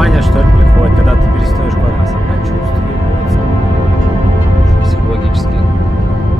Понимание, что ли, приходит, когда ты перестаешь на чувства, эмоции. психологически.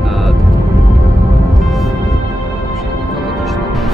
А.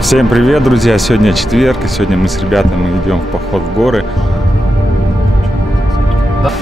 Всем привет, друзья! Сегодня четверг, и сегодня мы с ребятами идем в поход в горы. Так,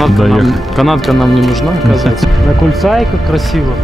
Канатка нам, канатка нам не нужна, оказывается. На кульцай как красиво.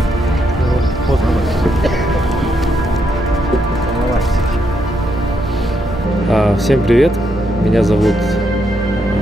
Вот, А, Всем привет, меня зовут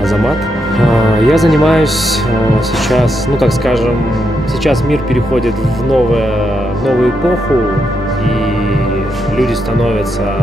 Азамат. А, Я занимаюсь а, сейчас, ну так скажем, сейчас мир переходит в, новое, в новую эпоху, и люди становятся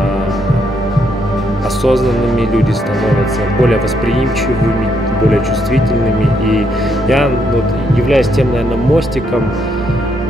осознанными, люди становятся более восприимчивыми, более чувствительными. И я вот, являюсь тем, наверное, мостиком,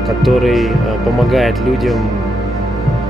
который э, помогает людям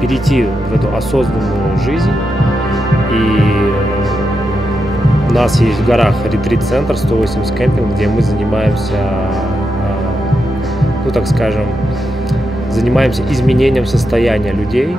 перейти в эту осознанную жизнь. И э, у нас есть в горах ретрит-центр 180 кемпинг, где мы занимаемся, э, ну так скажем, занимаемся изменением состояния людей.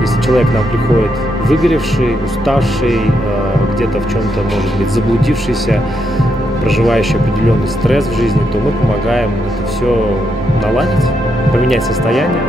Если человек к нам приходит выгоревший, уставший, э, где-то в чем-то, может быть, заблудившийся, проживающий определенный стресс в жизни, то мы помогаем это все наладить, поменять состояние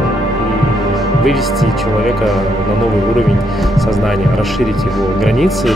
и вывести человека на новый уровень сознания, расширить его границы,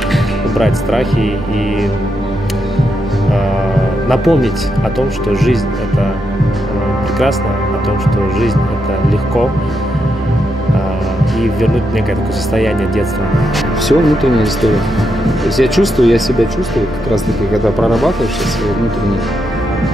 убрать страхи и э, напомнить о том, что жизнь это э, прекрасно, о том, что жизнь это легко, и вернуть некое такое состояние детства. Все внутренняя история. То есть я чувствую, я себя чувствую, как раз таки, когда прорабатываешь свои внутренние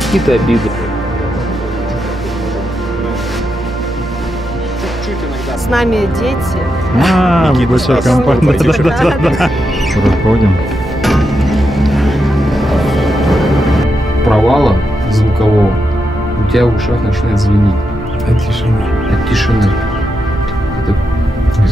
какие-то обиды. С нами дети. А, большая компания. Да-да-да. Проходим. Провала звукового у тебя в ушах начинает звенеть От тишины. от тишины.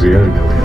Зря же говорят.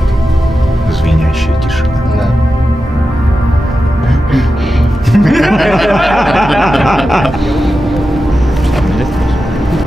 Звенящая тишина.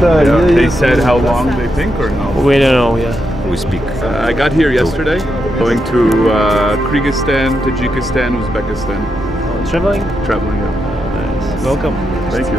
Да. Yeah, they said how long they think or no? We don't know, yeah. We speak. Uh, I got here yesterday, going to uh, Kyrgyzstan, Tajikistan, Uzbekistan, Traveling? traveling. Yeah. Welcome. Thank you.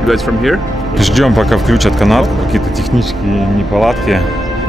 You guys from here? Ждем, пока включат канатку, какие-то технические неполадки.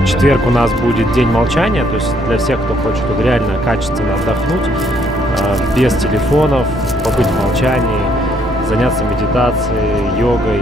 Четверг у нас будет день молчания, то есть для всех, кто хочет реально качественно отдохнуть, э, без телефонов, побыть в молчании, заняться медитацией, йогой.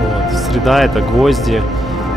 Вот. Среда это гвозди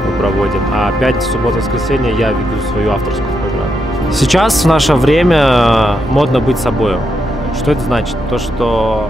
мы проводим, а пятница, суббота, воскресенье я веду свою авторскую программу. Сейчас в наше время модно быть собой. Что это значит? То, что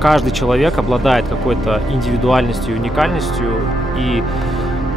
каждый человек обладает какой-то индивидуальностью, уникальностью, и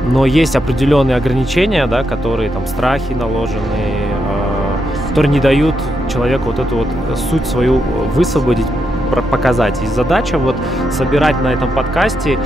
но есть определенные ограничения, да, которые там страхи наложены, э, которые не дают человеку вот эту вот суть свою высвободить, про- показать. И задача вот собирать на этом подкасте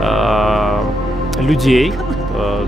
э, людей, э,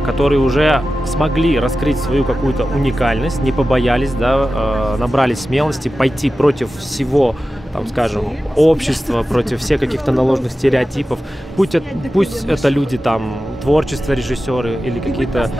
которые уже смогли раскрыть свою какую-то уникальность, не побоялись, да, э, набрались смелости пойти против всего там, скажем, общества, против всех каких-то наложенных стереотипов. Пусть это, пусть это люди там творчество, режиссеры или какие-то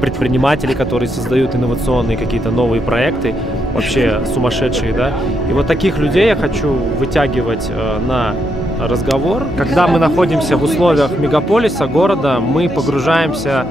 предприниматели, которые создают инновационные какие-то новые проекты, вообще сумасшедшие, да. И вот таких людей я хочу вытягивать э, на разговор. Когда мы находимся в условиях мегаполиса, города, мы погружаемся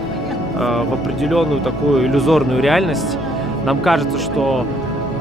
э, в определенную такую иллюзорную реальность. Нам кажется, что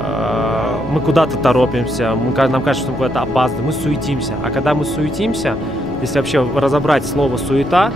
э, мы куда-то торопимся, мы нам кажется, что мы куда-то опаздываем, мы суетимся. А когда мы суетимся, если вообще разобрать слово суета,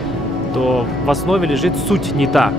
то в основе лежит суть не та.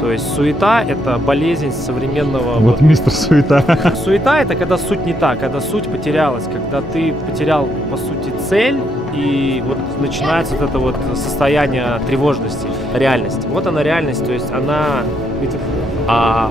То есть суета – это болезнь современного Вот мистер Суета. Суета это когда суть не та, когда суть потерялась, когда ты потерял по сути цель и вот начинается вот это вот состояние тревожности, реальность. Вот она реальность, то есть она а,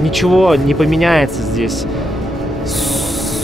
ничего не поменяется здесь,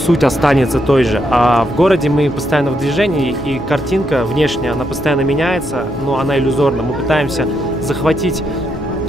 суть останется той же. А в городе мы постоянно в движении и картинка внешняя, она постоянно меняется, но она иллюзорна. Мы пытаемся захватить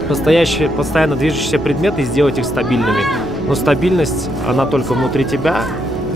настоящие, постоянно движущиеся предметы и сделать их стабильными. Но стабильность, она только внутри тебя.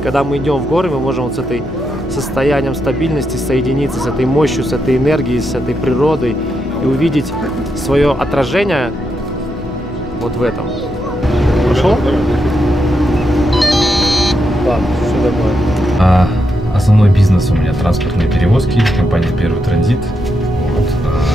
Когда мы идем в горы, мы можем вот с этой состоянием стабильности соединиться с этой мощью, с этой энергией, с этой природой и увидеть свое отражение вот в этом. Пошел? Ладно, что такое? А, основной бизнес у меня транспортные перевозки, компания Первый Транзит. Вот.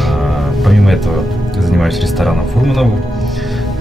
А, помимо этого занимаюсь рестораном Фурманову,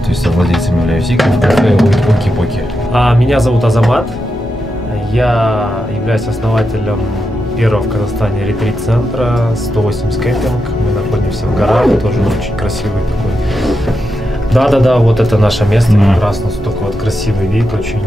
то есть совладельцем являюсь и кафе Оки-Поки. А, меня зовут Азамат. Я являюсь основателем первого в Казахстане ретрит-центра 180 кемпинг. Мы находимся в горах, тоже очень красивый такой. Да-да-да, вот это наше место, Мгм. как раз у нас такой вот красивый вид, очень,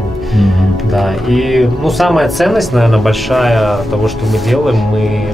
да. И, ну, самая ценность, наверное, большая того, что мы делаем, мы э,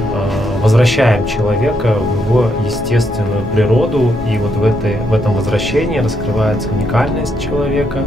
возвращаем человека в его естественную природу, и вот в, этой, в этом возвращении раскрывается уникальность человека,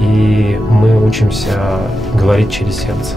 и мы учимся говорить через сердце.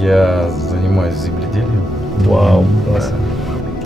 Я занимаюсь земледелием. Вау, Да. классно.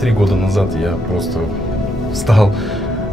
Три года назад я просто встал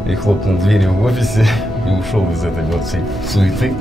и хлопнул дверью в офисе и ушел из этой вот всей суеты.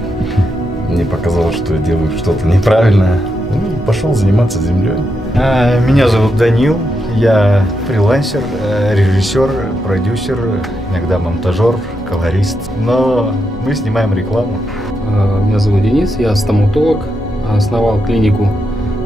Мне показалось, что я делаю что-то неправильное. Ну, и пошел заниматься землей. А, Меня зовут Данил, я фрилансер, э, режиссер, продюсер, иногда монтажер, колорист. Но мы снимаем рекламу. Э, Меня зовут Денис, я стоматолог, основал клинику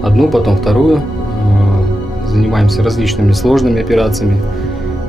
одну, потом вторую. Э, Занимаемся различными сложными операциями.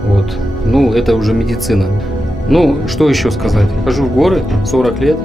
Вот. Ну, это уже медицина. Ну, что еще сказать? Хожу в горы 40 лет,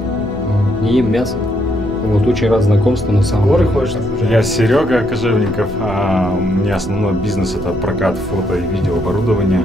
не ем мясо. Вот, очень рад знакомству на самом Горы деле. ходишь? Я Серега Кожевников. а У меня основной бизнес это прокат фото и видеооборудования.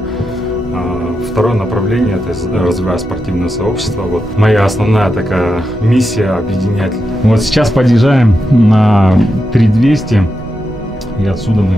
А, Второе направление это развиваю спортивное сообщество. Вот моя основная такая миссия объединять. Вот сейчас подъезжаем на 3200 и отсюда мы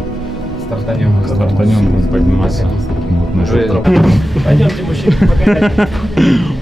Стартанем. стартанем будем подниматься. Вот Пойдемте, мужчины.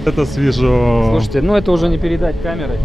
Это свежо. Слушайте, ну это уже не передать камерой.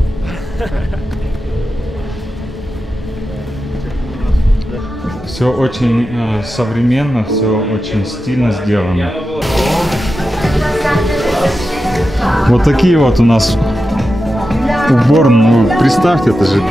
Все очень э, современно, все очень стильно сделано. Вот такие вот у нас убор. Ну, представьте, это же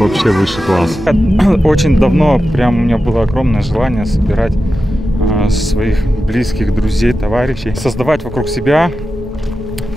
вообще высший класс. Очень давно прям у меня было огромное желание собирать э, своих близких, друзей, товарищей, создавать вокруг себя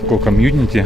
такое комьюнити,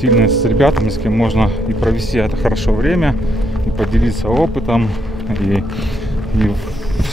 сильно с ребятами, с кем можно и провести это хорошо время, и поделиться опытом, и, и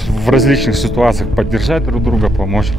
в, различных ситуациях поддержать друг друга, помочь.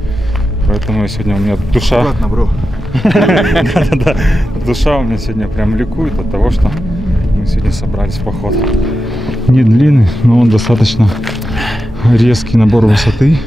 Поэтому сегодня у меня душа, Аккуратно, бро. Да-да-да. душа у меня сегодня прям ликует от того, что сегодня собрались в поход. Не длинный, но он достаточно резкий набор высоты.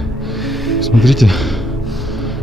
Смотрите,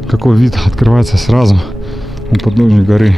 какой вид открывается сразу у подножия горы.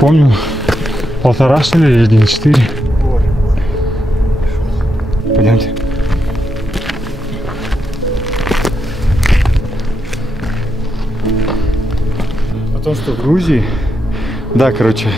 Помню, полтора что ли, или 1,4. Пойдемте. О том, что в Грузии, да, короче,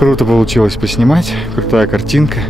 круто получилось поснимать, крутая картинка.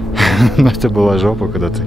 Но это была жопа, когда ты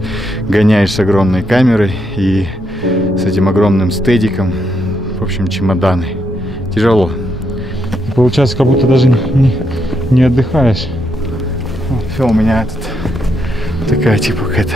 гоняешь с огромной камерой и с этим огромным стедиком. В общем, чемоданы. Тяжело. Получается, как будто даже не, не отдыхаешь. Все, у меня этот такая типа какая-то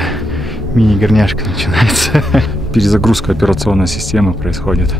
мини-горняшка начинается. Перезагрузка операционной системы происходит.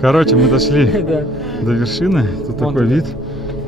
Короче, мы дошли до вершины. Тут такой вид.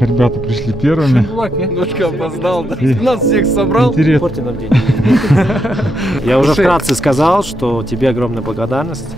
Ребята пришли первыми. Немножко опоздал, да? И- Нас всех собрал. Интересно. Порти нам день. Я уже вкратце сказал, что тебе огромная благодарность,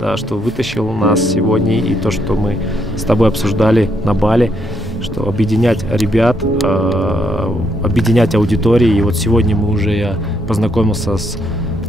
да, что вытащил нас сегодня и то, что мы с тобой обсуждали на Бали, что объединять ребят, э, объединять аудитории. И вот сегодня мы уже я познакомился с,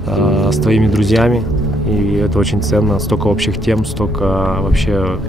э, с твоими друзьями, и это очень ценно. Столько общих тем, столько вообще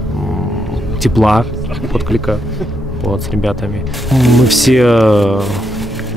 тепла, отклика вот, с ребятами. Мы все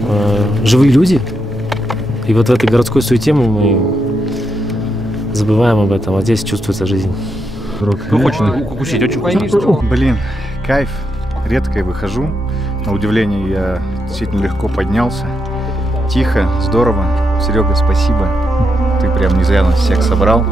э, живые люди, и вот в этой городской суете мы, мы забываем об этом, а здесь чувствуется жизнь. Кто хочет укусить? Очень вкусно. Блин, кайф. Редко я выхожу. На удивление я действительно легко поднялся. Тихо, здорово. Серега, спасибо. Ты прям не зря нас всех собрал.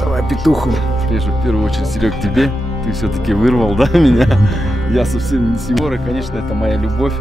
Давай петуху. Конечно, в первую очередь, Серег, тебе. Ты все-таки вырвал, да, меня? Я совсем не с горы, конечно, это моя любовь.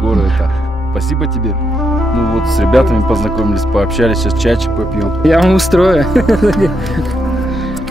Горы это. Спасибо тебе. Ну вот, с ребятами познакомились, пообщались, сейчас чайчик попил. Я вам устрою.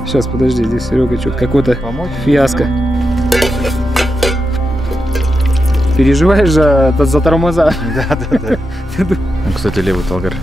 Сейчас, подожди, здесь Серега что-то какой-то фиаско. Переживаешь за, за тормоза? Да, да, да. Ну, кстати, левый талгар.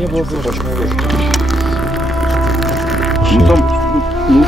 Мне было Ну там, ну,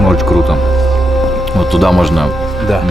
Ну, очень круто. Вот туда можно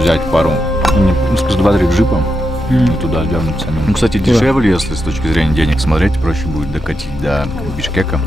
взять пару, ну, не, ну, два-три джипа и туда дернуть самим. Ну, кстати, дешевле, если с точки зрения денег смотреть, проще будет докатить до Бишкека,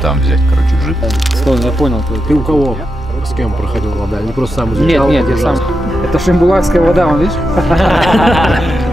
там взять, короче, джип. Стой, я понял. Ты у кого? С кем проходил вода? Не просто сам Нет, изучал? нет, я сам. Это шимбулакская вода, вон, видишь?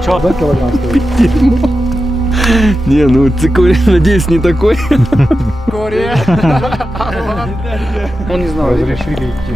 Чё? Два килограмм стоит. Не, ну цикорий, надеюсь, не такой. Он не знал. Разрешили идти.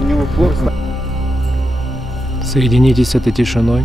У него плохо. Соединитесь с этой тишиной.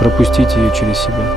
Пропустите ее через себя.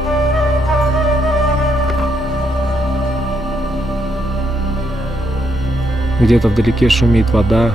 Где-то вдалеке шумит вода.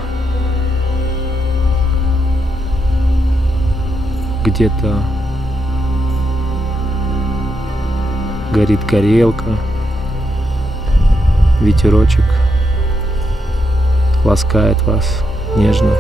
Где-то горит горелка. Ветерочек ласкает вас нежно.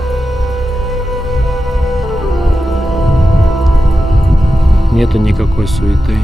Нету никакой суеты.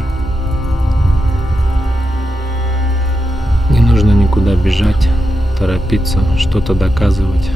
Не нужно никуда бежать, торопиться, что-то доказывать.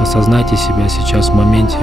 Осознайте себя сейчас в моменте.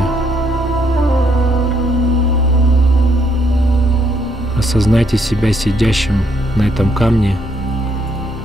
Осознайте себя сидящим на этом камне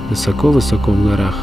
высоко-высоко в горах.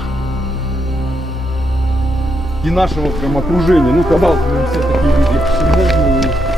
И нашего прям окружения. Ну, казалось бы, все такие люди. Крутое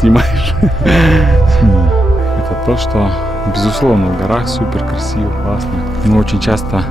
снимаешь? Это то, что, безусловно, в горах супер красиво, классно. Мы очень часто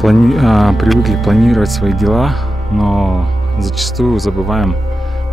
плани- а, привыкли планировать свои дела, но зачастую забываем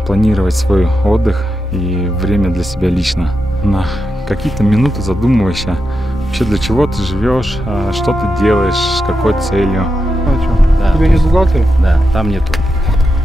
планировать свой отдых и время для себя лично. На какие-то минуты задумывайся, вообще для чего ты живешь, а, что ты делаешь, с какой целью. Да, Тебе нет бухгалтера? да, там нету.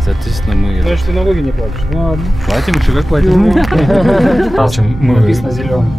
Соответственно, мы Значит, ты налоги не платишь. Ну ладно. платим, еще как платим. В общем, мы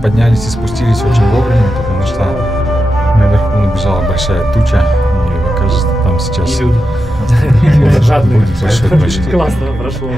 поднялись и спустились очень вовремя, потому что наверху набежала большая туча, кажется, там сейчас дождь. Классно прошло.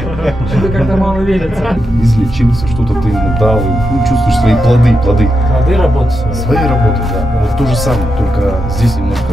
Что-то как-то мало верится. Излечился, что-то ты ему дал, ну, чувствуешь свои плоды, плоды. Плоды работы свои. Работы, да. Вот то же самое, только здесь немножко...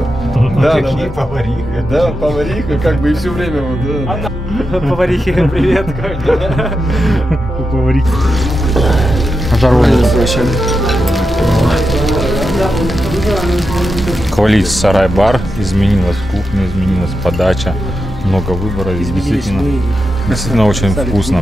Да, да, повариха. Да, повариха, как бы и все время вот, да. Поварихе, привет. Хвалить сарай-бар, изменилась кухня, изменилась подача, много выбора, и действительно, действительно очень вкусно.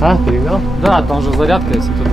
А, перевел? Да, там же зарядка, если туда.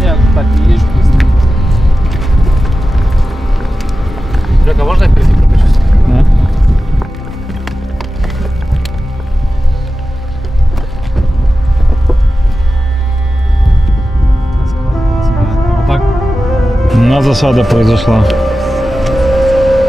Я так езжу быстро. Жека, можно я впереди прокачусь? На засада произошла.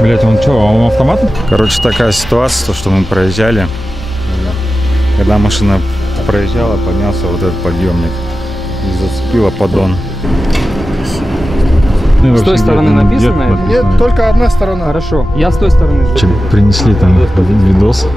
Блять, он что, он автомат? Короче, такая ситуация, то, что мы проезжали. Когда машина проезжала, поднялся вот этот подъемник и зацепила поддон. С той стороны написано это? Нет, только одна сторона. Хорошо. Я с той стороны. Чем принесли там видос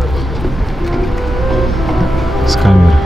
с камеры.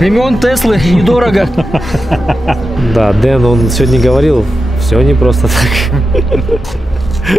Ремонт Теслы недорого. Да, Дэн, он сегодня говорил, все не просто так.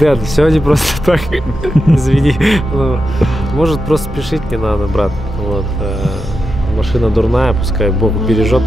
Дэн, все не просто так. Извини. Ну, Может, просто спешить не надо, брат. Вот. э, Машина дурная, пускай Бог бережет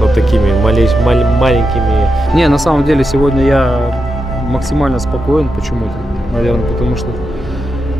вот такими маленькими Не, на самом деле сегодня я максимально спокоен почему-то. Наверное, потому что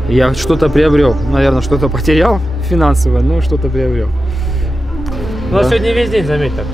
я что-то приобрел. Наверное, что-то потерял финансово, но что-то приобрел. Ну, а Да. сегодня весь день, заметь так.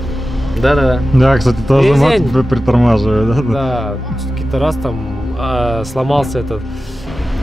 Да-да-да. Да, кстати, тоже Весь мат день. притормаживает, да? Да, какие-то раз там а, сломался этот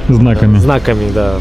Знаками. знаками, да.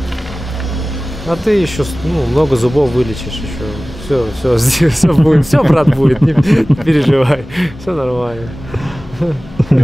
А ты еще ну, много зубов вылечишь еще. Все, все, все будет. Все, брат, будет. Не, не переживай. Все нормально.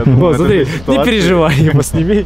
Вот, смотри, не переживай, его сними.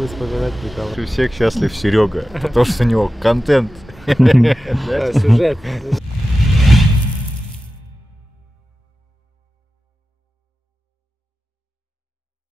Будет вспоминать Николай. У всех счастлив Серега, потому что у него контент. Сюжет.